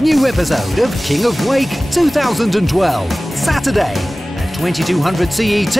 new episode of King of Wake 2012, Saturday at 2200 CET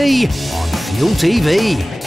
on Fuel TV.